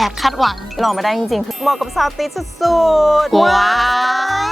แอบคาดหวังลองมาได้จริงๆเหมาะกับซาวติสสุดๆว้า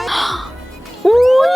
วอุ้ย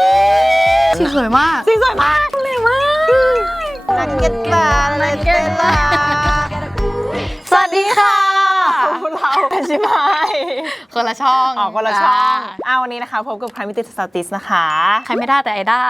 สีสวยมากสีสวยมากสวยมากนักเก็ตลานักเก็ตลาสวัสดีค่ะพวกเรา ใช่ไหมคนละช่องออกคนละช่องาอ่าวันนี้นะคะพบกับใครมิติสาวติสนะคะ ใครไม่ได้แต่ไอด้า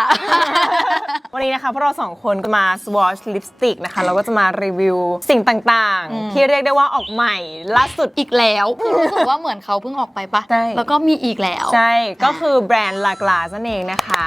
วันนี้นะคะพวกเราสองคนก็มา swatch lipstick นะคะ เราก็จะมารีวิวสิ่งต่างอืมๆที่เรียกได้ว่าออกใหม่ล่าสุดอีกแล้วรู้สึกว่าเหมือนเขาเพิ่งออกไปปะใช่แล้วก็มีอีกแล้ว ใช่ ก็คือแบรนด์ลากลานั่นเองนะคะ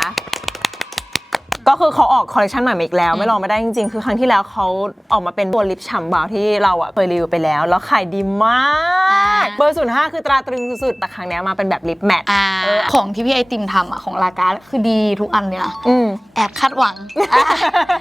ก็คือเขาออกคอลเลคชันใหม่มาอีกแล้ว ไม่ลองไม่ได้จริงๆ คือครั้งที่แล้วเขาออกมาเป็นตัวลิปฉ่ำบราวน์ที่เราอะเคยรีวิวไปแล้ว แล้วขายดีมาก อ่า เบอร์ศูนย์ห้าคือตราตรึงสุดๆแต่ครั้งเนี้ยมาเป็นแบบลิปแมทอ่าเออของที่พี่ไอติมทำอะของลาการคือดีทุกอันเลยนะ อืม แอบคาดหวัง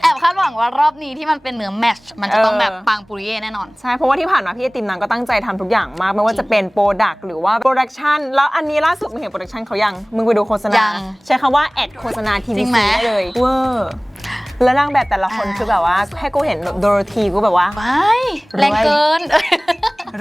แอบคาดหวังว่ารอบนี้ที่มันเป็นเนื้อแมชมันจะต้องเออแบบปังปุริเย่แน่นอน ใช่ เพราะว่าที่ผ่านมาพี่ไอติมนางก็ตั้งใจทำทุกอย่างมาก ไม่ว่าจะเป็นโปรดักต์หรือว่าโปรดักชันแล้วอันนี้ล่าสุดมึงเห็นโปรดักชันเขายัง มึงไปดูโฆษณายังใช้คำว่าแอดโฆษณาทีจริวีงไหมซีเลยเวอร์ แล้วนางแบบแต่ละคนอ่าคือแบบว่าแค่กูเห็นโดโรธีกูแบบว่า ไปแรงเกิน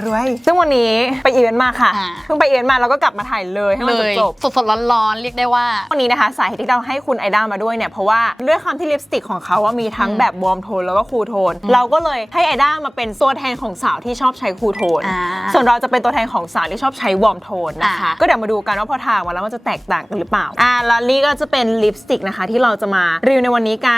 รวย ซึ่งวันนี้ไปอีเวนต์มาค่ะ อ่า เพิ่งไปอีเวนต์มาแล้วก็กลับมาถ่ายเลยให้มันเลยจบสดๆร้อนๆ เรียกได้ว่าๆวันนี้นะคะสาเหตุที่เราให้คุณไอด้ามาด้วยเนี่ย เพราะว่าด้วยความที่ลิปสติกของเขาว่ามีทั้งแบบวอร์มโทนแล้วก็คูลโทน เราก็เลยให้ไอด้ามาเป็นตัวแทนของสาวที่ชอบใช้คูลโทน อ่าส่วนเราจะเป็นตัวแทนของสาวที่ชอบใช้วอร์มโทนนะคะ อ่า ก็เดี๋ยวมาดูกันว่าพอทามาแล้วมันจะแตกต่างกันหรือเปล่าอ่าแล้วนี่ก็จะเป็นลิปสติกนะคะที่เราจะมารีวิวในวันนี้กั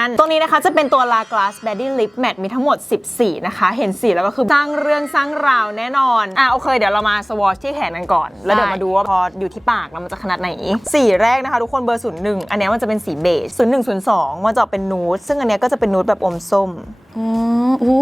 น ตัวนี้นะคะจะเป็นตัว La Glace Body Lip Matte มีทั้งหมด10สีนะคะ เห็นสีแล้วก็คือสร้างเรื่องสร้างราวแน่นอน อะโอเคเดี๋ยวเรามาสวอชที่แขนกันก่อน แล้วเดี๋ยวมาดูว่าพออยู่ที่ปากแล้วมันจะขนาดไหน สีแรกนะคะ ทุกคนเบอร์ศูนย์หนึ่งอันเนี้ยมันจะเป็นสีเบจศูนย์หนึ่งศูนย์สองมันจะออกเป็นนูดซึ่งอันเนี้ยก็จะเป็นนูดแบบอมส้มอืมอู้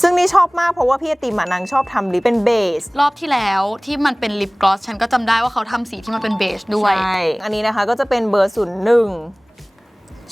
ซึ่งนี่ชอบมากเพราะว่าพี่ไอติมอะนางชอบทำลิปเป็นเบส รอบที่แล้วที่มันเป็นลิปกลอสฉันก็จำได้ว่าเขาทำสีที่มันเป็นเบจด้วย ใช่ อันนี้นะคะก็จะเป็นเบอร์ศูนย์หนึ่ง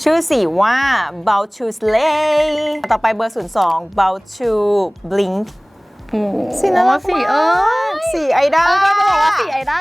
ชื่อสีว่า b o u to Slay ต่อไปเบอร์ศูนย์สอง b o u to Blink โอ้โหสีน่ารักสีเอมาอกสีไอด้าเออก็จะบอกว่าสีไอด้า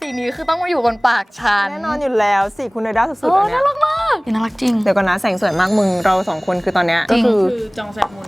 สีนี้คือต้องมาอยู่บนปากฉันแน่นอนอยู่แล้วสีคุณไอด้าสุดโอ้ๆอันเนี้น่ายรักมากสีน่ารักจริงเดี๋ยวก่อนนะแสงสวยมากมึงเราสองคนคือตอนเนี้ยจริก็งคือคือจองแซมมุน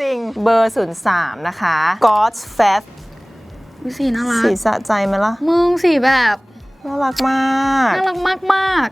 จริงเบอร์ศูนย์สามนะคะ God's Fat อุ๊ยสีน่ารักสีสะใจไหมล่ะมึงสีแบบน่ารักมาก น่ารักมากมาก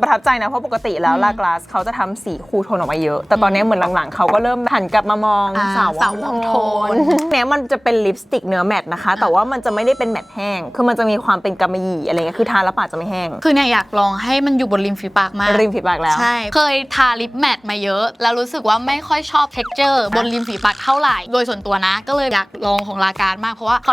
ประทับใจนะ เพราะปกติแล้วลากลาสเขาจะทำสีคูลโทนออกมาเยอะ แต่ตอนนี้เหมือนหลังๆ เขาก็เริ่มหันกลับมามองอ่าสาวสาววอร์มโทนเนี้ยมันจะเป็นลิปสติกเนื้อแมตต์นะคะ แต่ว่ามันจะไม่ได้เป็นแมตต์แห้ง คือมันจะมีความเป็นกำมะหยี่อะไรเงี้ยคือทาแล้วปากจะไม่แห้ง คือเนี่ยอยากลองให้มันอยู่บนริมฝีปากมาก ริมฝีปากแล้ว ใช่ เคยทาลิปแมทมาเยอะ แล้วรู้สึกว่าไม่ค่อยชอบเท็กเจอร์บนริมฝีปากเท่าไหร่ โดยส่วนตัวนะ ก็เลยอยากลองของลาการมาก เพราะว่าเขา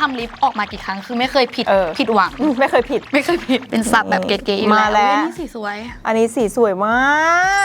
ทำลิปออกมากี่ครั้ง คือไม่เคยผิดเออ ผิดหวังอืมไม่เคยผิด ไม่เคยผิด เป็นสับแบบเก๋ๆอยู่มาแล้วอุ๊ยนี่สีสวยอันนี้สีสวยมา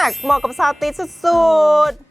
ก เหมาะกับซาวติสสุดๆ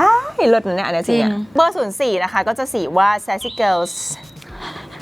อ้ายเลิศนะเนี่ยอันเนี้ยสีจริเนี้งยเบอร์ศูนย์สี่นะคะ ก็จะสีว่า sassy girls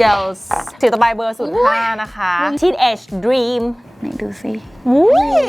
girls สีต่อไปเบอร์ศูนย์ห้านะคะ teenage dream ไหนดูสิวุ้ย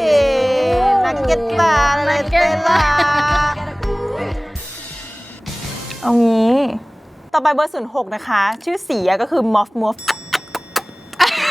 นักเก็ตลานักเก็ตลาเอางี้ ต่อไปเบอร์ศูนย์หกนะคะ ชื่อสีอะก็คือ moth moth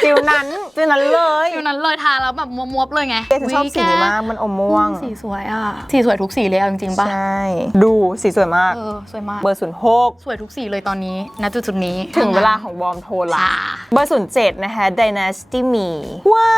ฟิลนั้นฟิลนั้นเลยอยู่นั้นเลยทาแล้วแบบมวบๆเลยไงเกฉันชอบสีนี้มากมันอมม่วง สีสวยอะ สีสวยทุกสีเลยเอาจริงๆป่ะ ใช่ ดูสีสวยมาก เออ สวยมาก เบอร์ศูนย์หกสวยทุกสีเลยตอนนี้ณจุดจุดๆนี้ถึงเวลาของวอร์มโทนละอ่าเบอร์ศูนย์เจ็ดนะคะ Dynasty Me ว้า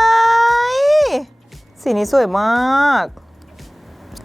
ย สีนี้สวยมาก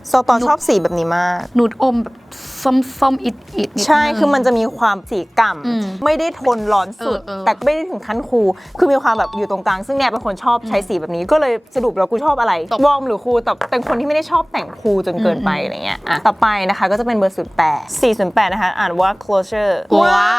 โซตอนชอบสีแบบนี้มาก นูดอมแบบส้มส้มๆอิดอิดๆนิดใช่ นึง คือมันจะมีความสีก่อืมำไม่ได้ทนร้อนสุด เออเออแต่ก็ไม่ได้ถึงขั้นคูลคือมีความแบบอยู่ตรงกลาง ซึ่งเนี่ยเป็นคนชอบใช้สีแบบนี้ ก็เลยสรุปแล้วกูชอบอะไร ตกวอร์มหรือคูลแต่เป็นคนที่ไม่ได้ชอบแต่งคูลจนเกินไปอืมอะไรเงี้ยอะต่อไปนะคะก็จะเป็นเบอร์ศูนย์แปดสี่ศูนย์แปดนะคะ อ่านว่า closure ว้า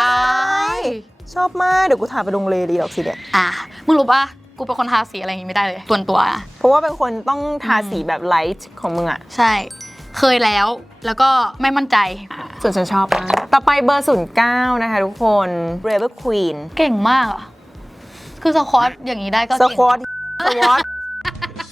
ย ชอบมาก เดี๋ยวกูถ่ายไปลงเลยดีดอกสีเนี่ย อะมึงรู้ป่ะ กูเป็นคนทาสีอะไรอย่างงี้ไม่ได้เลยส่วนตัวอะเพราะว่าเป็นคนต้องทาสีแบบไลท์ของมึงอะใช่ เคยแล้วแล้วก็ไม่มั่นใจส่วนฉันชอบมากต่อไปเบอร์ศูนย์เก้านะคะทุกคน Rebel Queen เก่งมากอะคือสควอตอย่างนี้ได้ก็สเก่ง ควอตสควอต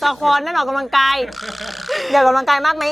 สควอตนั่นออกกำลังกายอยากออกกำลังกายมากไหม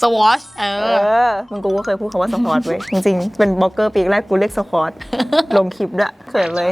สวอชเอเออ อ มึงกูก็เคยพูดคำว่าสควอตเว้ยจริงๆ เป็นบล็อกเกอร์ปีแรกกูเรียกสควอตลงคลิปด้วยเขินเลย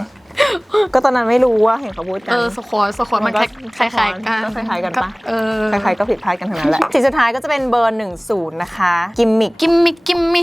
ก็ตอนนั้นไม่รู้ว่าเห็นเขาพูดกัน เออสควอตสควอตมันมันก็คล้ายๆกันก็คล้ายๆกันปะเออใครๆก็ผิดพลาดกันทั้งนั้นแหละสีสุดท้ายก็จะเป็นเบอร์หนึ่งศูนย์นะคะ กิมมิกกิมมิกกิมมิ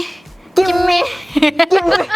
กิกิมมี่กิมมี่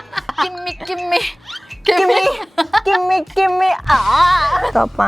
กิมมี่กิมมี่กิมมี่กิมมี่กิมมี่อ่าต่อไป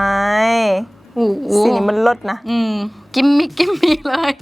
โอ้โหสีนี้มันลดนะอืมกิมมี่กิมมี่เลย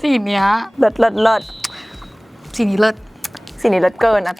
สีเนี้ยเลิศเลิศเลิศสีนี้เลิศสีนี้เลิศเกินอะ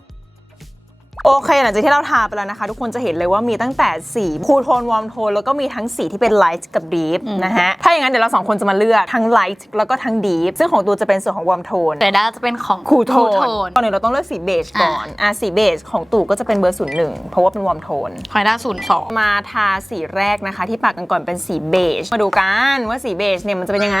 โอเคหลังจากที่เราทาไปแล้วนะคะ ทุกคนจะเห็นเลยว่ามีตั้งแต่สีคูลโทนวอร์มโทนแล้วก็มีทั้งสีที่เป็นไลท์กับดีฟนะฮะถ้าอย่างนั้นเดี๋ยวเราสองคนจะมาเลือกทั้งไลท์แล้วก็ทั้งดีฟซึ่งของตูจะเป็นส่วนของวอร์มโทนแต่ด้าจะเป็นของคูลโทนนก่อนอื่นเราต้องเลือกสีเบจก่อนอะสีเบจของตู่ก็จะเป็นเบอร์ศูนย์หนึ่งเพราะว่าเป็นวอร์มโทนคอยด้าศูนย์สองมาทาสีแรกนะคะ ที่ปากกันก่อนเป็นสีเบจมาดูกันว่าสีเบจเนี่ยมันจะเป็นยังไง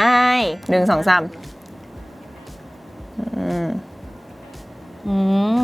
หนึ่งสองสามอืม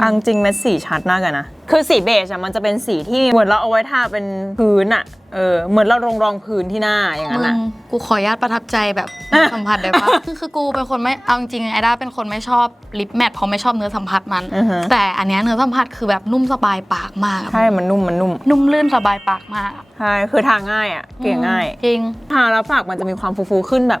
เอังจริงเม็ดสีชัดมากอะนะ คือสีเบจอะมันจะเป็นสีที่เหมือนเราเอาไว้ทาเป็นพื้นอะเออเหมือนเรารองรองพื้นที่หน้าอย่างนั้นมึอะ งกูขออนุญาตประทับใจแบบอะสัมผัสได้ปะ คือคือกูเป็นคนไม่เอาจริงๆไอด้าเป็นคนไม่ชอบลิปแมทเพราะไม่ชอบเนื้อสัมผัสมัน อือฮะ แต่อันเนี้ยเนื้อสัมผัสคือแบบนุ่มสบายปากมากอะใช่มันนุ่มมันนุ่มนุ่มลื่นสบายปากมากใช่คือทาง่ายอะเกลี่ยง่าย จริงทาแล้วปากมันจะมีความฟูๆขึ้นแบบ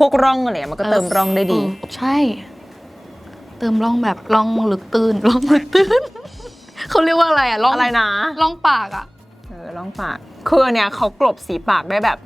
พวกร่องอะไรอะมันก็เติมร่องได้ดีเออใช่ เติมร่องแบบร่องลึกตื้นร่องลึกตื้น เขาเรียกว่าอะไรอะร่องอะไรนะร่องปากอะเออร่องปากคืออันเนี้ยเขากลบสีปากได้แบบ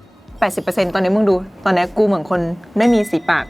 80%ตอนนี้มึงดู ตอนเนี้ยกูเหมือนคนไม่มีสีปาก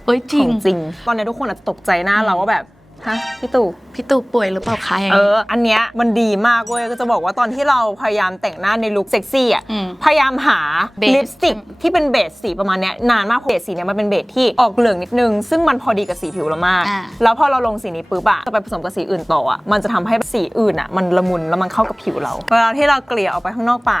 เฮ้ยจขริองงจริง ตอนเนี้ยทุกคนอาจจะตกใจหน้าเราว่าแบบ ฮะพี่ตู่ พี่ตู่ป่วยหรือเปล่าคะอย่างเองี้ อ อันเนี้ยมันดีมากเว้ย ก็จะบอกว่าตอนที่เราพยายามแต่งหน้าในลุคเซ็กซี่อะ อืมพยายามหาเบสลิปสติกที่เป็นเบสสีประมาณเนี้ยนานมากเพราะเบสสีเนี้ยมันเป็นเบสที่ออกเหลืองนิดนึง ซึ่งมันพอดีกับสีผิวเรามาก อ่า แล้วพอเราลงสีนี้ปุ๊บอะจะไปผสมกับสีอื่นต่ออะมันจะทำให้สีอื่นอะมันละมุนแล้วมันเข้ากับผิวเราเวลาที่เราเกลี่ยออกไปข้างนอกปา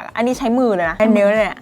กอะอันนี้ใช้มือเลยนะใช้นิ้วเลยเนี่ย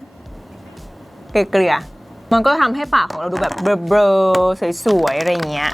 เกลี่ยๆมันก็ทำให้ปากของเราดูแบบเบลอๆสวยๆอะไรอย่างเงี้ย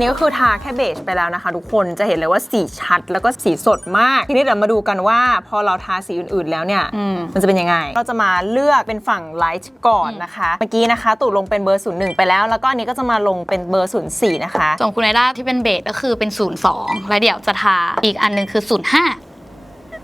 นี่ก็คือทาแค่เบจไปแล้วนะคะ ทุกคนจะเห็นเลยว่าสีชัดแล้วก็สีสดมาก ทีนี้เดี๋ยวมาดูกันว่า พอเราทาสีอื่นๆแล้วเนี่ยอืมมันจะเป็นยังไง เราจะมาเลือกเป็นฝั่งไลท์ก่อนนะคะ เมื่อกี้นะคะตู่ลงเป็นเบอร์ศูนย์หนึ่งไปแล้ว แล้วก็อันนี้ก็จะมาลงเป็นเบอร์ศูนย์สี่นะคะส่วนคุณไอด้าที่เป็นเบสก็คือเป็นศูนย์สองแล้วเดี๋ยวจะทาอีกอันหนึ่งคือศูนย์ห้า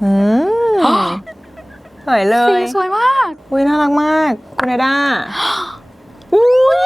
อืมสวยเลสียสวยมากอุ้ยน่ารักมาก คุณไอด้าอุ้ย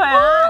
สวยมาก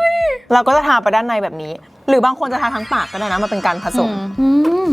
เราก็จะทาไปด้านในแบบนี้ หรือบางคนจะทาทั้งปากก็ได้นะมันเป็นการผสม อืม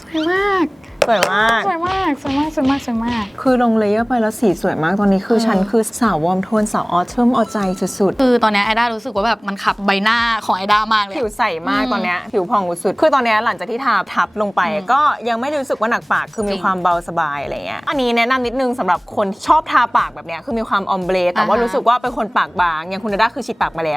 สวยมาก สวยมาก สวยมากสวยมากสวยมากสวยมาก คือลงเลเยอร์ไปแล้วสีสวยมากตอนนี้คือเออฉันคือสาววอร์มโทนสาวออเทิมเอาใจสุดคือตอนเนี้ยไอด้ารู้สึกว่าแบบมันขับใบหน้าของไอด้ามากเลๆยผิวใสมากอืมตอนเนี้ยผิวผ่องสุดๆคือตอนเนี้ยหลังจากที่ทาทับลงไปอืมก็ยังไม่รู้สึกว่าหนักปากคือมีจริงความเบาสบายอะไรเงี้ยอันนี้แนะนำนิดนึงสำหรับคนที่ชอบทาปากแบบเนี้ยคือมีความออมเบรแต่ว่าอ่าฮะรู้สึกว่าเป็นคนปากบางอย่างคุณดาด้าคือฉีดปากมาแล้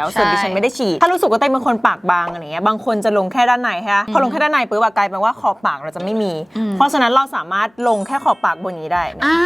วส่วนใช่ ดิฉันไม่ได้ฉีดถ้ารู้สึกว่าเต้เป็นคนปากบางอะไรเงี้ยบางคนจะลงแค่ด้านในฮะพอลงแค่ด้านในปุ๊บอะกลายเป็นว่าขอบปากเราจะไม่มีอืมเพราะฉะนั้นเราสามารถลงแค่ขอบปากบนนี้ได้เนี่ยอ่า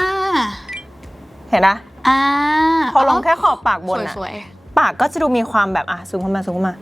เห็นนะอ่าพอลงแค่ขอบปากบนอะสวยปากก็จะดูมีความแบบอะซูมเข้ามาซูมเข้ามา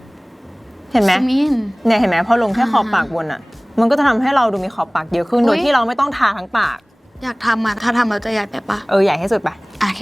เห็นๆไหมซูมินเนี่ยเห็นไหมพอลงแค่ขอบอ่าปากบนอะมันก็จะทำให้เราดูมีขอบปากเยอะขึ้นอุ๊โดยยที่เราไม่ต้องทาทั้งปาก อยากทำอะถ้าทำเราจะอยากแบบปะเออใหญ่ให้สุดไปโอเค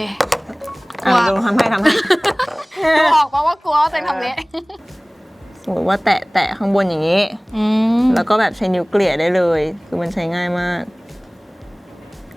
อะว่าลองทำให้ทำให้ดูออกปะว่ากลัวว่าจะทำเละ สมมติว่าแตะแตะข้างบนอย่างนี้ อืม แล้วก็แบบใช้นิ้วเกลี่ยได้เลย คือมันใช้ง่ายมาก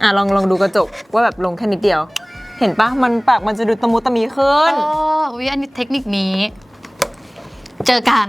อ่ะลองลองดูกระจกว่าแบบลงแค่นิดเดียว เห็นปะมันปากมันจะดูตะมุตะมีขึ้น โอ้วิอันนี้เทคนิคนี้ เจอกัน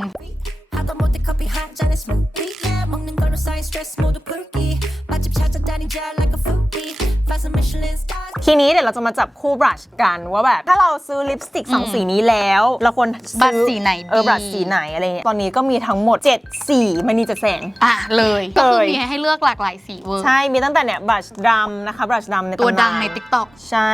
하다 못해 커피 한 잔에 smoothie yeah 먹는 거로 쌓인 stress 모두 풀기 맛집 찾아다니자 like a foodie Find some Michelin stars ทีนี้เดี๋ยวเราจะมาจับคู่บรัชกันว่าแบบ ถ้าเราซื้อลิปสติกสองอืมสีนี้แล้ว เราควรซื้อบรัชสีไหนเออดีบรัชสีไหนอะไรเงี้ยตอนนี้ก็มีทั้งหมด 7 สีมันนี่จะแสงอะเลยก็คือเลยมีให้เลือกหลากหลายสีเวอร์ใช่ มีตั้งแต่เนี่ยบรัชดำนะคะบรัชดำในตัวตำดันางนใน TikTok ใช่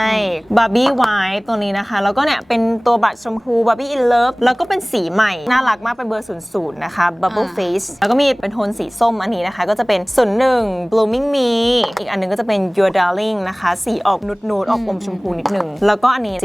บาร์บี้ไวท์ตัวนี้นะคะ แล้วก็เนี่ยเป็นตัวบรัชชมพูบาร์บี้อินเลิฟแล้วก็เป็นสีใหม่ น่ารักมากเป็นเบอร์ศูนย์ศูนย์นะคะ Bubble อ่า Face แล้วก็มีเป็นโทนสีส้มอันนี้นะคะ ก็จะเป็นศูนย์หนึ่ง Blooming Me อีกอันหนึงก็จะเป็น Your Darling นะคะ สีออกนุดนูดๆออกอมชมพูนิดนึง แล้วก็อันนี้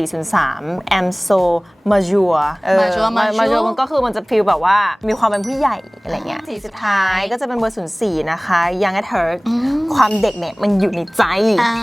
403 Am So Mature เออ Mature Mature Mature มันก็คือมันจะฟีลแบบว่ามีความเป็นผู้ใหญ่อะไรเงี้ยสีสุดท้ายก็จะเป็นเบอร์ศูนย์สี่นะคะ Young at Heart ความเด็กเนี่ยมันอยู่ในใจอ่า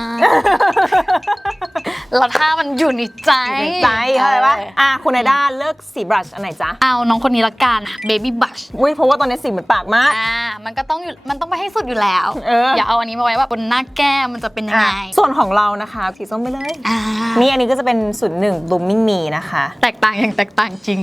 แล้วถ้ามันอยู่ในใจใจเข้าใจปะอะคุณไอด้าเลือกสีบรัชอันไหนจ๊ะเอาน้องคนนี้ละกัน baby brush อุ้ยเพราะว่าตอนนี้สีเหมือนปากมาก อ่ามันก็ต้องอยู่มันต้องไปให้สุดอยู่แล้ว เอออย่าเอาอันนี้มาไว้ว่าบนหน้าแก้มมันจะเป็นยังอะไงส่วนของเรานะคะสีส้มไปเลย อ่านี่อันนี้ก็จะเป็นศูนย์หนึ่ง blooming me นะคะ แตกต่างอย่างแตกต่างจริง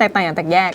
แตกต่างอย่างแตกแยก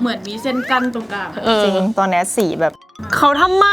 เหมือนมีเส้นกั้นตรงกลางเออจริงตอนนี้สีแบบ เขาทำไม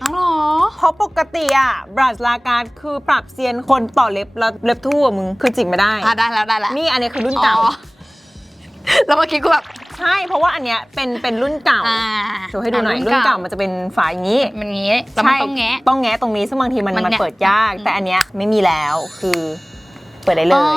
เอาเหรอ เพราะปกติอะบรัชลาการดคือปรับเซียนคนต่อเล็บแล้วเล็บทั่วมึงคือจิกไม่ได้ อะได้แล้วได้แล้วนี่อันนี้คือรุ่นเก่า อ๋อแล้วเมื่อกี้กูแบบ ใช่เพราะว่าอันเนี้ยเป็นเป็นรุ่นเก่าอ่าโชว์ให้ดูหน่อย รุ่นเก่ามันจะเป็นฝาอย่างนี้มันงี้แล้วมันใช่ต้องแงะ ต้องแงะตรงนี้ซึ่งบางทีมันมันมันเนี่ยเปิดยาก แต่อันเนี้ยไม่มีแล้วคือเปิดได้เลอ๋อย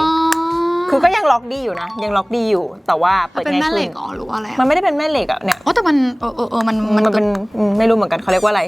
คือก็ยังล็อกดีอยู่นะ ยังล็อกดีอยู่ แต่ว่ามัเปินดเป็นง่ายแม่เหขึ้ล็นกอ๋อหรือว่าอะไรมันไม่ได้เป็นแม่เหล็กอะเนี่ยโอ้แต่มันเออเออเออมันมันเป็นอืมไม่รู้เหมือนกันเขาเรียกว่าอะไร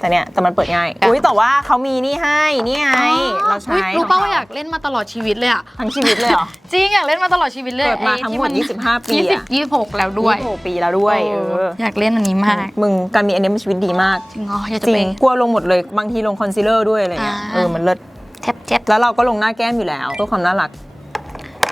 แต่เนี่ยแต่มันเปิดง่ายอะอุ้ยแต่ว่าเขามีนี่ให้นี่ไงเราใช้อุ๊ยรู้ป่าขงว่าเขอยากเล่นมาตลอดชีวิตเลยอะทั้งชีวิตเลยเหรอ จริงอยากเล่นมาตลอดชีวิตเลยเกิดมาไอ้ทั้งที่หมดน25ปียี่สิบอะ ยี่สิบหกแล้วด้วยโอ้ปีแล้วด้วยเอออยากเล่นอันนี้มากมึงการมีอันนี้มันชีวิตดีมาก จริงเหรออยากจะจริไป งกลัวลงหมดเลยบางทีลงคอนซีลเลอร์ด้วยอะไรเงี้ยอ่า เออมันเลิศแทบเจ็บแล้วเราก็ลงหน้าแก้มอยู่แล้วเพื่อความน่ารัก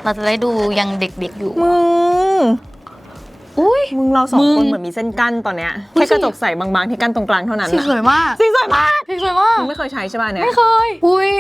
เราจะได้ดูยังเด็กๆอยู่ มึง อุ้ย มึงเราสองมึงคนเหมือนมีเส้นกั้นตอนเนี้ยอุ๊ยแค่กระจกใสบางๆ ที่กั้นตรงกลางเท่านั้นสีน่ะสวยมากสีสวยมากสีสวยมาก มึงไม่เคยใช้ใช่ป่ะเนี่ย ไม่เคย อุ้ย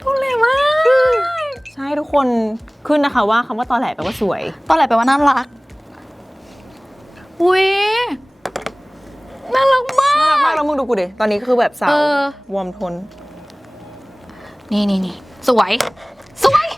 ทุเรศมาก ใช่ทุกคนขึ้นนะคะว่าคำว่าตอแหลแปลว่าสวย ตอนแรกแปลว่าน่ารัก อุ้ย น่ารักมาน่ารักมากกแล้วมึงดูกูดิ ตอนนี้คือแบบสาวเออ วอร์มทน นี่นี่นี่สวย สวย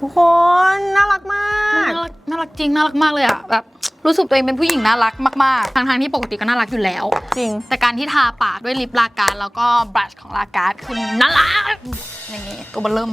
ทุกคนน่ารักมาก น่ารักน่ารักจริง น่ารักมากเลยอะแบบ รู้สึกตัวเองเป็นผู้หญิงน่ารักมากๆ ทั้งๆที่ปกติก็น่ารักอยู่แล้ว จริง แต่การที่ทาปากด้วยลิปลาการดแล้วก็บลัชของลาการดคือน่ารักอย่างงี้ตัวเบันเริ่ม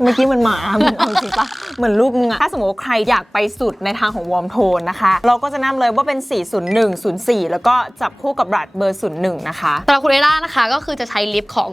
เมื่อกี้มันหมามึงเอาจริงปะเหมือนลูกมึงอะถ้าสมมติว่าใครอยากไปสุดในทางของวอร์มโทนนะคะ เราก็จะนำเลยว่าเป็น 401 04 แล้วก็จับคู่กับบรัดเบอร์ 01 นะคะ สำหรับคุณเอล่านะคะ ก็คือจะใช้ลิปของ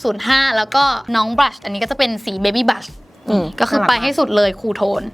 02 05 แล้วก็น้องบลัชอันนี้ก็จะเป็นสีเบบี้บลัชอืมก็คือไปให้สุดเลยคูลโทน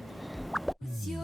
With your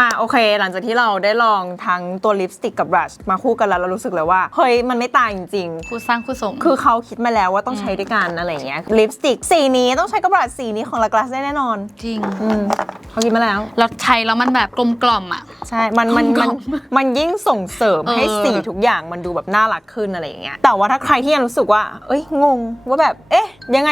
อะโอเค หลังจากที่เราได้ลองทั้งตัวลิปสติกกับบรัชมาคู่กันแล้วเรารู้สึกเลยว่าเฮ้ยมันไม่ต่างจริงๆคู่สร้างคู่สมคือเขาคิดมาแล้วว่าต้องใช้ด้วยกันอะไรอย่างเงี้ยลิปสติกสีนี้ต้องใช้กับบรัชสีนี้ของลากลาสได้แน่นอน จริง อืมเขาคิดมาแล้ว เราใช้แล้วมันแบบกลมกล่อมอะ ใช่ มัน มันกลมันมมันยิ่งส่งเสริมเออให้สีทุกอย่างมันดูแบบน่ารักขึ้นอะไรอย่างเงี้ย แต่ว่าถ้าใครที่ยังรู้สึกว่า เอ้ย งง ว่าแบบ เอ๊ะ ยังไง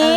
ดี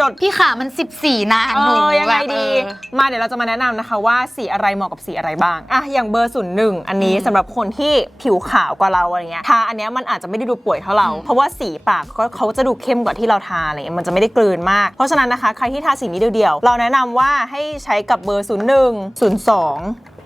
จดพี่ขามัน 14นะเอหนูอยังไงแบบดี เออ มาเดี๋ยวเราจะมาแนะนำนะคะว่าสีอะไรเหมาะกับสีอะไรบ้างอะอย่างเบอร์ศูนย์หนึ่งอันนี้สำหรับคนที่ผิวขาวกว่าเราอะไรเงี้ยทาอันเนี้ยมันอาจจะไม่ได้ดูป่วยเท่าเรา เพราะว่าสีปากก็เขาจะดูเข้มกว่าที่เราทาอะไรเงี้ยมันจะไม่ได้กลืนมาก เพราะฉะนั้นนะคะใครที่ทาสีนี้เดียวๆเราแนะนำว่าให้ใช้กับเบอร์ศูนย์หนึ่งศูนย์สอง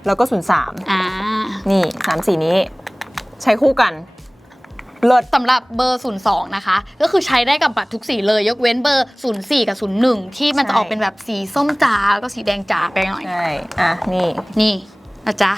แล้วก็ศูนย์สามอ่า นี่สามสีนี้ ใช้คู่กัน เลิศสำหรับเบอร์ 02 นะคะ ก็คือใช้ได้กับบัตรทุกสีเลยยกเว้นเบอร์ 04 กับ 01 ที่มันจะใช่ออกเป็นแบบสีส้มจ๋าแล้วก็สีแดงจ๋าไปหน่อย ใช่ อะ นี่ นี่นะจ๊ะ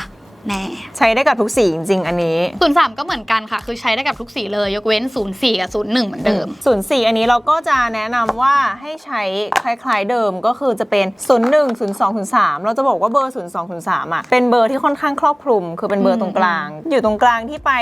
แน่ใช้ได้กับทุกสีจริงๆ อันนี้03ก็เหมือนกันค่ะ คือใช้ได้กับทุกสีเลย ยกเว้น04กับ01เหมือนเดิม ศูนย์สี่อันนี้เราก็จะแนะนำว่าให้ใช้คล้ายๆเดิมก็คือจะเป็น 0 1 0 2 0 3 เราจะบอกว่าเบอร์ 0 2 0 3อะเป็นเบอร์ที่ค่อนข้างครอบคลุม คือเป็นเบอร์ตรงกลาง อยู่ตรงกลางที่ไป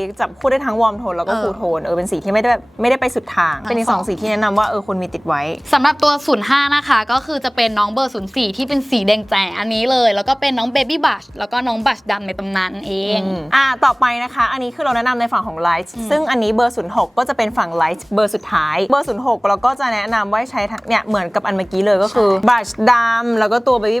จับคู่ได้ทั้งวอร์มโทนแล้วก็เออคูลโทนเออเป็นสีที่ไม่ได้แบบไม่ได้ไปสุดทาง เป็นอีกสองสอง สีที่แนะนำว่าเออคนมีติดไว้ สำหรับตัว 05 นะคะ ก็คือจะเป็นน้องเบอร์ 04 ที่เป็นสีแดงแจ๋อันนี้เลย แล้วก็เป็นน้องเบบี้บัชแล้วก็น้องบัชดำในตำนานเองอ่าต่อไปนะคะ อันนี้คือเราแนะนำในฝั่งของไลท์ซึ่งอันนี้เบอร์ 06 ก็จะเป็นฝั่งไลท์เบอร์สุดท้าย เบอร์ 06 เราก็จะแนะนำว่าให้ใช้ทั้งเนี่ยเหมือนกับอันเมื่อกี้เลยก็คือบัชดำแล้วก็ตัว Baby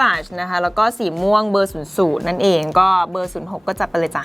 Brush นะคะ แล้วก็สีม่วงเบอร์ 00 นั่นเอง ก็เบอร์ 06 ก็จัดไปเลยจ้ะ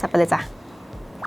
จัดไปเลยจ้ะ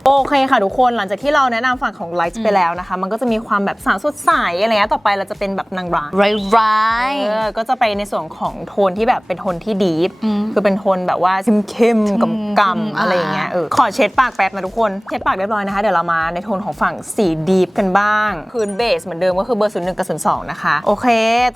โอเคค่ะทุกคนหลังจากที่เราแนะนำฝั่งของไลท์ไปแล้วนะคะ มันก็จะมีความแบบสาวสดใสอะไรเงี้ยต่อไปเราจะเป็นแบบนางร้ายร้ายเออก็จะไปในส่วนของโทนที่แบบเป็นโทนที่ดีฟอืมคือเป็นโทนแบบว่าเข้มๆกำกำอืมอะไรอย่างเงี้ยเออขอเช็ดปากแป๊บนะทุกคนเช็ดปากเรียบร้อยนะคะเดี๋ยวเรามาในโทนของฝั่งสีดีฟกันบ้างคืนเบสเหมือนเดิมก็คือเบอร์ศูนย์หนึ่งกับศูนย์สองนะคะโอเค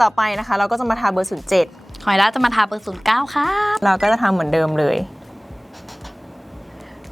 ต่อไปนะคะ เราก็จะมาทาเบอร์ศูนย์เจ็ดหอยล่าจะมาทาเบอร์09ค่ะเราก็จะทำเหมือนเดิมเลย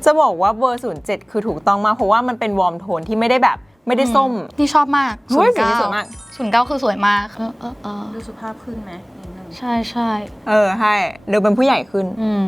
จะบอกว่าเบอร์ศูนย์เจ็ดคือถูกต้องมาก เพราะว่ามันเป็นวอร์มโทนที่ไม่ได้แบบไม่ได้ส้ม นี่ชอบมากเฮ้ยสีนี้สวยมาก ศูนย์เก้าคือสวยมากเออเออเออดูสุภาพขึ้นไหมนิดนึงใช่ใช่เออใช่ดูเป็นผู้ใหญ่ขึ้น อืม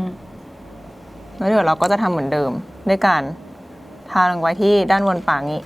แล้วเดี๋ยวเราก็จะทำเหมือนเดิมด้วยการทาลงไว้ที่ด้านบนปากนี้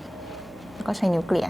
แล้วก็ใช้นิ้วเกลี่ย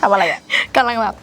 ทำอะไรอะ กำลังแบบ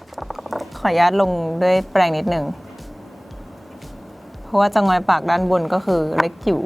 ขออนุญาตลงด้วยแปรงนิดหนึ่งเพ ราะว่าจะงอยปากด้านบนก็คือเล็กจิ๋ว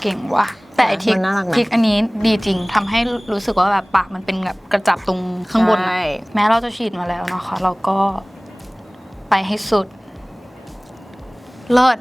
เก่งว่ะ แต่ไอทิกมันน่ารักนะทิกอันนี้ดีจริงทำให้รู้สึกว่าแบบปากมันเป็นแบบกระจับตรงข้างบนอะใช่ แม้เราจะฉีดมาแล้วนะคะ เราก็ไปให้สุด เลิศ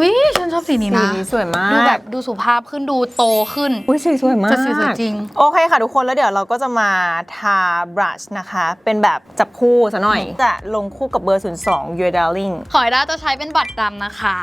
วิฉันชอบสีนี้สีนะ นี้สวยมากดูแบบดูสุภาพขึ้นดูโตขึ้น อุ้ยสีสวยมากจะสีสวยจริง โอเคค่ะทุกคนแล้วเดี๋ยวเราก็จะมาทาบรัชนะคะ เป็นแบบจับคู่ซะหน่อย จะลงคู่กับเบอร์ 02 Your Darling ขอยด้าจะใช้เป็นบัตรดำนะคะ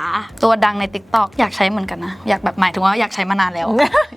ตัวดังใน t ิ k t o k อยากใช้เหมือนกันนะ อยากแบบหมายถึงว่าอยากใช้มานานแล้ว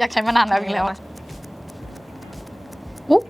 อยากใช้มานานแล้วอีกแล้วอุ๊ย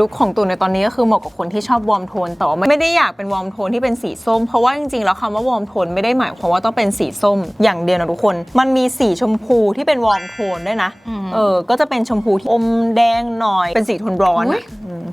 ลุคของตูนในตอนนี้ก็คือเหมาะกับคนที่ชอบวอร์มโทนแต่ว่าไม่ได้อยากเป็นวอร์มโทนที่เป็นสีส้ม เพราะว่าจริงๆแล้วคำว่าวอร์มโทนไม่ได้หมายความว่าต้องเป็นสีส้ม อย่างเดียวนะทุกคน มันมีสีชมพูที่เป็นวอร์มโทนด้วยนะอืมเออ ก็จะเป็นชมพูที่อมแดงหน่อย เป็นสีโทนร้อนอุ๊อะยอืม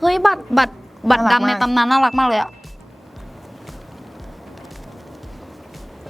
เฮ้ยบัตรบัตรบัตรน่ารักดำในมาก ตำนานน่ารักมากเลยอะ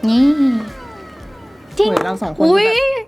นี่จริงเหมือนเราสองคนอุ้ยแบบ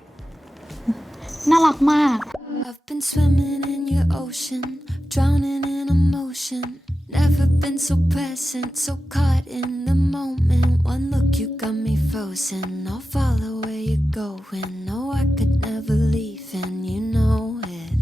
น่ารักมาก I've been swimming in your ocean, drowning in emotion. Never been so present, so caught in the moment. One look, you got me frozen. I'll follow where you're going. No, I could never leave, and you know it.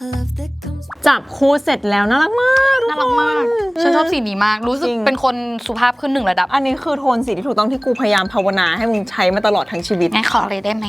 A love that comes. จับคู่เสร็จแล้วน่ารักมากทุน่ารักมากฉันชอบสีนี้มาก รู้สึกจริง เป็นคนสุภาพขึ้นหนึ่งระดับอันนี้คือโทนสีที่ถูกต้องที่กูพยายามภาวนาให้มึงใช้มาตลอดทั้งชีวิต งั้นขอเลยได้ไหม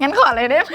งั้นขอเลยได้ไหม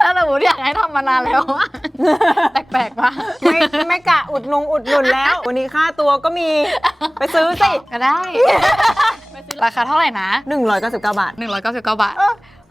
ถ้าสมมติอยากให้ทำมานานแล้วอะแปลกๆว่ะไม่ไม่กะอุดนุงอุดหนุนแล้ว วันนี้ค่าตัวก็มีไปซื้อสิก็ได้ ราคาเท่าไหร่นะ 199 บาท 199 บาท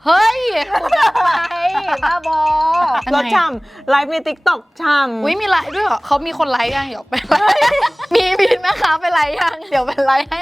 เฮ้ยถูกเกินไปบ้าบอรถช่ำไลฟ์ในติ๊กต็อกช่ำอุ้ยมีไลค์ด้วยเหรอเขามีคนไลค์ยังเดี๋ยวไปไลค์มีบินนะคะไปไลค์ยังเดี๋ยวไปไลค์ให้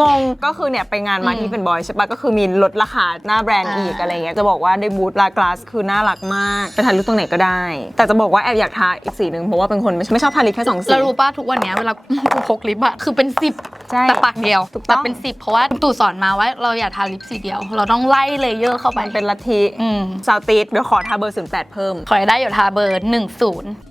งงก็คือเนี่ยไปงานมาอืมที่เป็นบอยใช่ปะก็คือมีลดราคาหน้าแบรนด์อ่าอีกอะไรเงี้ยจะบอกว่าในบูธลากลาสคือน่ารักมากไปถ่ายรูปตรงไหนก็ได้ แต่จะบอกว่าแอบอยากทาอีกสีหนึ่งเพราะว่าเป็นคนไม่ไม่ชอบทาลิปแค่สองสีเรารู้ป่ะทุกวันเนี้ยเวลากูพกลิปอะคือเป็นสิบใช่แต่ปากเดียวถูกต้องแต่เป็นสิบเพราะว่าตู่สอนมาว่าเราอย่าทาลิปสีเดียว เราต้องไล่เลเยอร์เข้าไปมันเป็นลัทธิอืมซาวตีดเดี๋ยวขอทาเบอร์ศูนย์แปดเพิ่มขอให้ได้อยู่ทาเบอร์หนึ่งศูนย์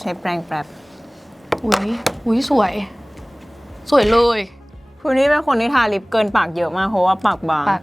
ใช้แปรงแป๊บอุ้ยอุ้ยสวย สวยเลยคือนี่เป็นคนที่ทาลิปเกินปากเยอะมากเพราะว่าปากบาง ปาก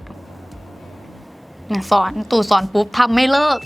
เนี่ยสอนตู่สอนปุ๊บทำไม่เลิก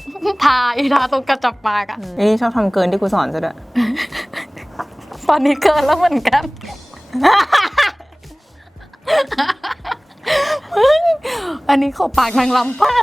ทาอีทาตรงกระจับปากอะนี่ชอบทำเกินที่กูสอนซะด้วย ตอนนี้เกินแล้วเหมือนกัน อันนี้ขอปากนางลำปะ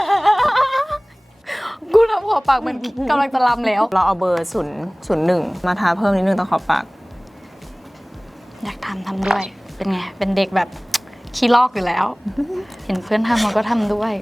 กูทำขอปากเหมือนกำลังจะลำแล้ว เราเอาเบอร์ศูนย์ศูนย์หนึ่งมาทาเพิ่มนิดนึงตรงขอบปาก อยากทำทำด้วย เป็นไง เป็นเด็กแบบขี้ลอกอยู่แล้ว เห็นเพื่อนทำมันก็ทำด้วย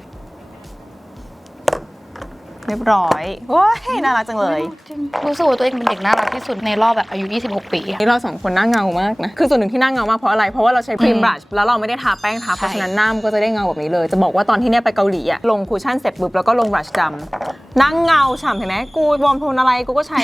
เรียบร้อยว้ายน่ารักจังเลยจริงรู้สึกว่าตัวเองเป็นเด็กน่ารักที่สุดในรอบแบบอายุ 26 ปีอะนี่เราสองคนหน้าเงามากนะ คือส่วนหนึ่งที่หน้าเงามากเพราะอะไร เพราะว่าเราใช้ครีมอืมบลัชแล้วเราไม่ได้ทาแป้งทา เพราะใช่ฉะนั้นหน้ามันก็จะได้เงาแบบนี้เลย จะบอกว่าตอนที่เนี่ยไปเกาหลีอะลงคูชั่นเสร็จปุ๊บแล้วก็ลงบลัชดำหนั่งเงาฉ่ำเห็นไหมกูวอร์มโทนอะไรกูก็ใช้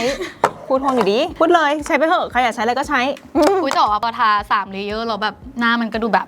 คูโทนอยู่ดี พูดเลยใช้ไปเถอะใครอยากใช้อะไรก็ใช้ อุ้ยแต่ว่าพอทาสามเลเยอร์แล้วแบบหน้ามันก็ดูแบบ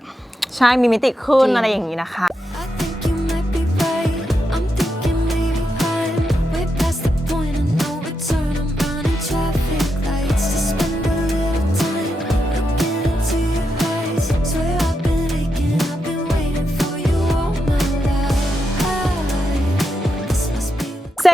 ใช่มีมิติขึ้นจริง อะไรอย่างนี้นะคะ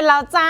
ร็จแล้วจ้า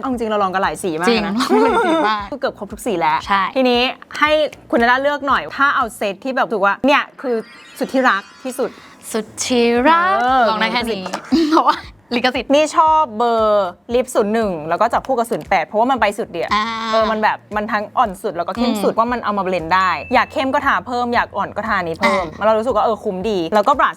เอาจริงๆเราลองกันหลายสีมากจริงนะลองหลายสีมากคือเกือบครบทุกสีแล้ว ใช่ ทีนี้ให้คุณนาดาเลือกหน่อย ถ้าเอาเซตที่แบบถือว่า เนี่ยคือสุดที่รักที่สุด สุดที่รักเออลองได้แค่นี้เพราะว่า ลิขสิทธิ์นี่ชอบเบอร์ลิปศูนย์หนึ่งแล้วก็จับคู่กับศูนย์แปดเพราะว่ามันไปสุดเดียวอ่า เออมันแบบมันทั้งอ่อนสุดแล้วก็เข้มอืมสุดว่ามันเอามาเบลนด์ได้ อยากเข้มก็ทาเพิ่มอยากอ่อนก็ทานี้เพิ่มอ่า เรารู้สึกว่าเออคุ้มดี แล้วก็บลัช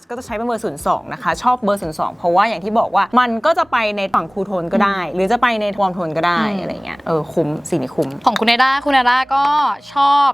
ก็จะใช้เป็นเบอร์ศูนย์สองนะคะชอบเบอร์ศูนย์สองเพราะว่าอย่างที่บอกว่ามันก็จะไปในฝั่งคูลโทนก็ได้ หรือจะไปในวอร์มโทนก็ได้อะไรเงี้ยเออคุ้มสีนี้คุ้ม ของคุณเนด้าคุณเนด้าก็ชอบ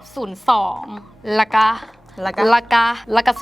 02 แล้วก็แล้วก็แล้วก็แล้วก็09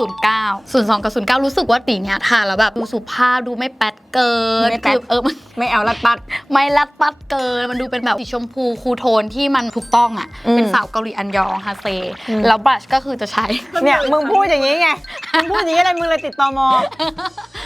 02กับ09รู้สึกว่าตีเนี้ยทานแล้วแบบดูสุภาพดูไม่แป๊ดเกินไม่แป๊ด คือเออมัน ไม่เอาลัดปัด ไม่รัดปัดเกิน มันดูเป็นแบบสีชมพูคูลโทนที่มันถูกต้องอะ อืมเป็นสาวเกาหลีอันยองฮาเซ อืม แล้วบลัชก็คือจะใช้ เนี่ยมึงพูดอย่างนี้ไง มึงพูดอย่างนี้อะไรมึงเลยติดตอมอ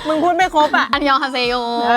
มึงพูดไม่ครบอะ อันยองฮาเซโยเอ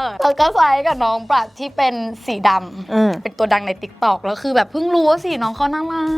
อ แล้วก็ใช้กับน้องบลัชที่เป็นสีดอืมำเป็นตัวดังในติ๊กต็อกแล้วคือแบบเพิ่งรู้ว่าสีน้องเขาน่ารัก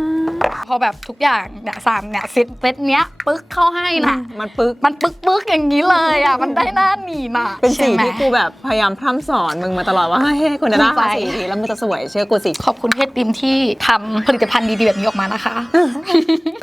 พอแบบทุกอย่างเนี่ยสามเนี่ยเซตเซตเนี้ยปึ๊กเข้าให้น่ะ มันปึกมันปึ๊กปึ๊กอย่างนี้เลยอะ มันได้หน้าหนีน่ะเป็นสีใช่ไหม ที่กูแบบพยายามพร่ำสอนมึงมาตลอดว่าเฮ้ยคุณจะได้ภูมิใจทาสีดีแล้วมึงจะสวยเชื่อกูสิ ขอบคุณเพชรดิมที่ทำผลิตภัณฑ์ดีๆแบบนี้ออกมานะคะ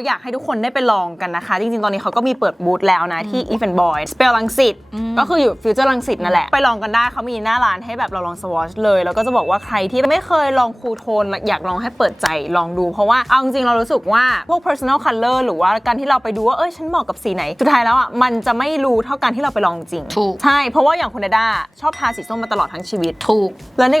อยากให้ทุกคนได้ไปลองกันนะคะ จริงๆ ตอนนี้เขาก็มีเปิดบูธแล้วนะ ที่ Even Boy Spell ลังสิตอืม ก็คืออยู่ฟิวเจอร์ลังสิตนั่นแหละ ไปลองกันได้เขามีหน้าร้านให้แบบเราลองสวอชเลย แล้วก็จะบอกว่าใครที่ไม่เคยลองคูลโทน อยากลองให้เปิดใจลองดู เพราะว่าเอาจริงๆ เรารู้สึกว่าพวก personal color หรือว่าการที่เราไปดูว่าเอ้ยฉันเหมาะกับสีไหนสุดท้ายแล้วอะมันจะไม่รู้เท่าการที่เราไปลองจริงถูก ใช่เพราะว่าอย่างคุณเดด้าชอบทาสีส้มมาตลอดทั้งชีวิต ถูก แล้วนี่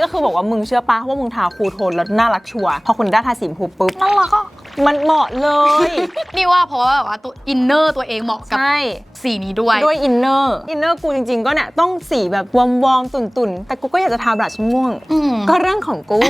ก็คือบอกว่ามึงเชื่อปะว่ามึงทาคูลโทนแล้วน่ารักชัวร์พอคุณเดด้าทาสีชมพูปุ๊บน่ารักอะมันเหมาะเลย นี่ว่าเพราะว่าแบบว่าตัวอินเนอร์ตัวเองเหมาะกับใช่ สีนี้ด้วย ด้วยอินเนอร์ อินเนอร์กูจริงๆ ก็เนี่ยต้องสีแบบวอมวอมๆตุ่นๆ แต่กูก็อยากจะทาบลัชม่วง อืม ก็เรื่องของกู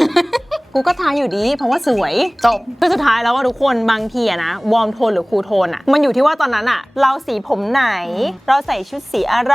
กูก็ทาอยู่ดี เพราะว่าสวยจบคือสุดท้ายแล้วว่าทุกคนบางทีอะนะวอร์มโทนหรือคูลโทนอะมันอยู่ที่ว่าตอนนั้นอะเราสีผมไหน เราใส่ชุดสีอะไร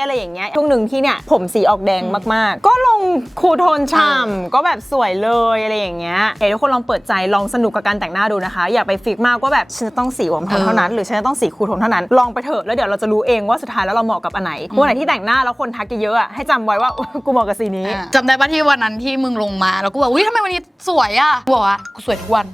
อะไรอย่างเงี้ยช่วงหนึ่งที่เนี่ยผมสีออกแดงมากๆ ก็ลงคูลโทนฉ่ำก็แบบสวยเลยอะไรอย่างเงี้ยอยากให้ทุกคนลองเปิดใจลองสนุกกับการแต่งหน้าดูนะคะ อย่าไปฟิกมากว่าแบบฉันจะต้องสีวอร์มโทนเท่านั้นหรือฉันจะต้องสีคูลโทนเท่านั้นลองไปเถอะแล้วเดี๋ยวเราจะรู้เองว่าสุดท้ายแล้วเราเหมาะกับอันไหนวันไหนที่แต่งหน้าแล้วคนทักเยอะๆอะให้จำไว้ว่ากูเหมาะกับสีนี้อะจำได้ปะที่วันนั้นที่มึงลงมาแล้วกูบอกอุ้ยทำไมวันนี้สวยอะกูบอกว่ากูสวยทุกวัน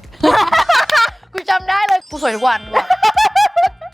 กูจำได้เลยกูสวยทุกวันบอก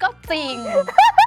ก็จริง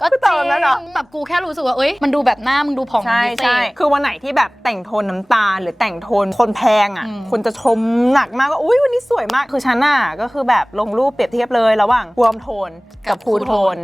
ก็จตอรินงนั้นเหรอแบบกูแค่รู้สึกว่าเอ้ยมันดูแบบหน้ามึงดูผ่องใช่พิเศใช่ษ คือวันไหนที่แบบแต่งโทนน้ำตาลหรือแต่งโทนคนแพงอะ อืม คนจะชมหนักมากว่าอุ้ยวันนี้สวยมากคือฉันน่ะก็คือแบบลงรูปเปรียบเทียบเลยระหว่างวอร์มโทนกับคูลโทน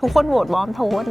ทุกคนโหวตวอร์มโทน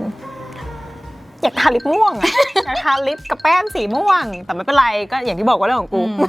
อยากทาลิปม่วงอะ อยากทาลิปกับแป้งสีม่วง แต่ไม่เป็นไรก็อย่างที่บอกว่าเรื่องของกูอืม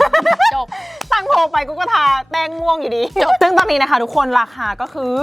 จบ ตั้งโพลไปกูก็ทาแป้งม่วงอยู่ดีจบซึ่งตอนนี้นะคะทุกคนราคาก็คือ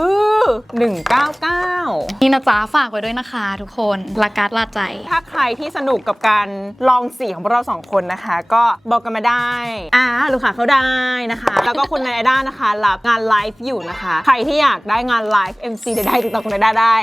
199 นี่นะจ๊ะฝากไว้ด้วยนะคะ ทุกคนลาการ์ดลาใจ ถ้าใครที่สนุกกับการลองสีของพวกเราสองคนนะคะ ก็บอกกันมาได้อ่าลูกค้าเขาได้นะคะ แล้วก็คุณนายด้านะคะรับงานไลฟ์อยู่นะคะ ใครที่อยากได้งานไลฟ์ MC ใดๆติดต่อคุณนายด้าได้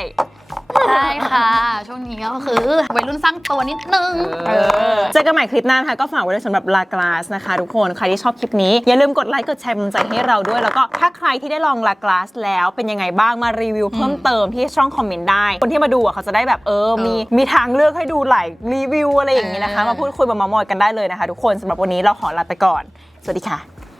ได้ค่ะ ช่วงนี้ก็คือวัยรุ่นสร้างตัวนิดนึง เออเจอกันใหม่คลิปหน้านะคะก็ฝากไว้ด้วยสำหรับลากลาสนะคะ ทุกคนใครที่ชอบคลิปนี้ อย่าลืมกดไลค์กดแชร์กำลังใจให้เราด้วย แล้วก็ถ้าใครที่ได้ลองลากลาสแล้วเป็นยังไงบ้างมารีวิวเพิ่มเติมที่ช่องคอมเมนต์ได้ คนที่มาดูอะเขาจะได้แบบเออมีมีทางเลือกให้ดูหลายรีวิวอะไรอย่างนี้นะคะเออมาพูดคุยมาเมามอยกันได้เลยนะคะ ทุกคนสำหรับวันนี้เราขอลาไปก่อน สวัสดีค่ะ